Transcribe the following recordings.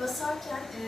basarken, e,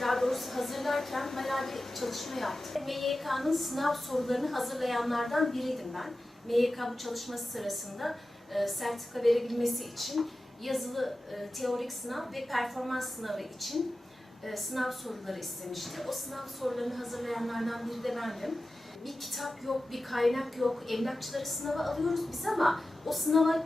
daha doğrusu hazırlarken bayağı bir çalışma yaptım. MYK'nın sınav sorularını hazırlayanlardan biriydim ben. MYK bu çalışması sırasında e, sertifika verebilmesi için yazılı e, teorik sınav ve performans sınavı için e, sınav soruları istemişti. O sınav sorularını hazırlayanlardan biri de bendim. Bir kitap yok, bir kaynak yok. Emlakçıları sınava alıyoruz biz ama o sınava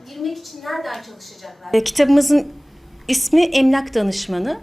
girmek için nereden çalışacaklar? E, Kitabımızın ismi Emlak Danışmanı.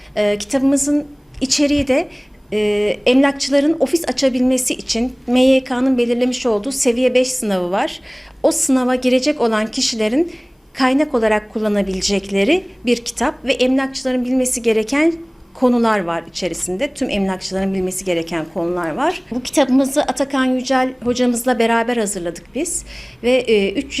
E, kitabımızın içeriği de e, emlakçıların ofis açabilmesi için MYK'nın belirlemiş olduğu seviye 5 sınavı var. O sınava girecek olan kişilerin kaynak olarak kullanabilecekleri bir kitap ve emlakçıların bilmesi gereken konular var içerisinde. Tüm emlakçıların bilmesi gereken konular var. Bu kitabımızı Atakan Yücel hocamızla beraber hazırladık biz ve 3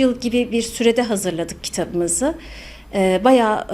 yıl gibi bir sürede hazırladık kitabımızı. E, bayağı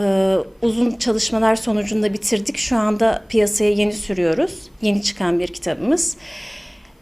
uzun çalışmalar sonucunda bitirdik. Şu anda piyasaya yeni sürüyoruz. Yeni çıkan bir kitabımız.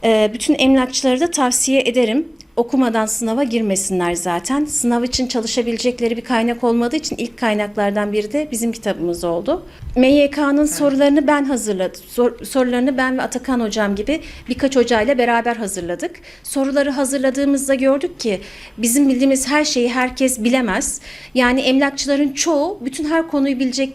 E, bütün emlakçıları da tavsiye ederim. Okumadan sınava girmesinler zaten. Sınav için çalışabilecekleri bir kaynak olmadığı için ilk kaynaklardan biri de bizim kitabımız oldu. MYK'nın sorularını ben hazırladım. Sor- sorularını ben ve Atakan hocam gibi birkaç hocayla beraber hazırladık. Soruları hazırladığımızda gördük ki bizim bildiğimiz her şeyi herkes bilemez. Yani emlakçıların çoğu bütün her konuyu bilecek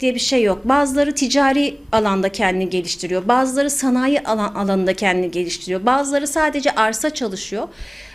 diye bir şey yok. Bazıları ticari alanda kendini geliştiriyor. Bazıları sanayi alan, alanında kendini geliştiriyor. Bazıları sadece arsa çalışıyor.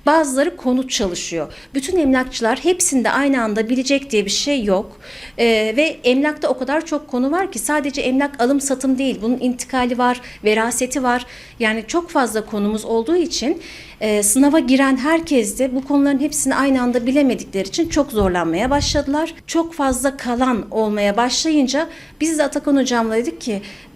Bazıları konut çalışıyor. Bütün emlakçılar hepsinde aynı anda bilecek diye bir şey yok. Ee, ve emlakta o kadar çok konu var ki sadece emlak alım satım değil. Bunun intikali var, veraseti var. Yani çok fazla konumuz olduğu için e, sınava giren herkes de bu konuların hepsini aynı anda bilemedikleri için çok zorlanmaya başladılar. Çok fazla kalan olmaya başlayınca biz de Atakan hocamla dedik ki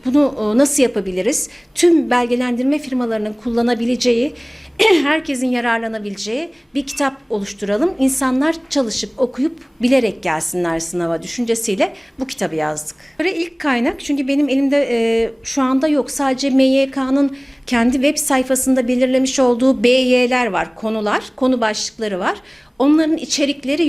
bunu e, nasıl yapabiliriz? Tüm belgelendirme firmalarının kullanabileceği herkesin yararlanabileceği bir kitap oluşturalım. İnsanlar çalışıp okuyup bilerek gelsinler sınava düşüncesiyle bu kitabı yazdık. Böyle ilk kaynak çünkü benim elimde e, şu anda yok. Sadece MYK'nın kendi web sayfasında belirlemiş olduğu BY'ler var, konular, konu başlıkları var. Onların içerikleri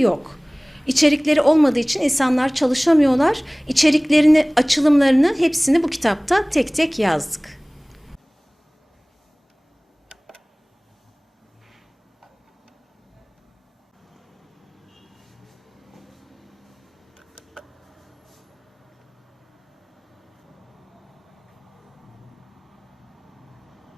yok. İçerikleri olmadığı için insanlar çalışamıyorlar. İçeriklerini, açılımlarını hepsini bu kitapta tek tek yazdık.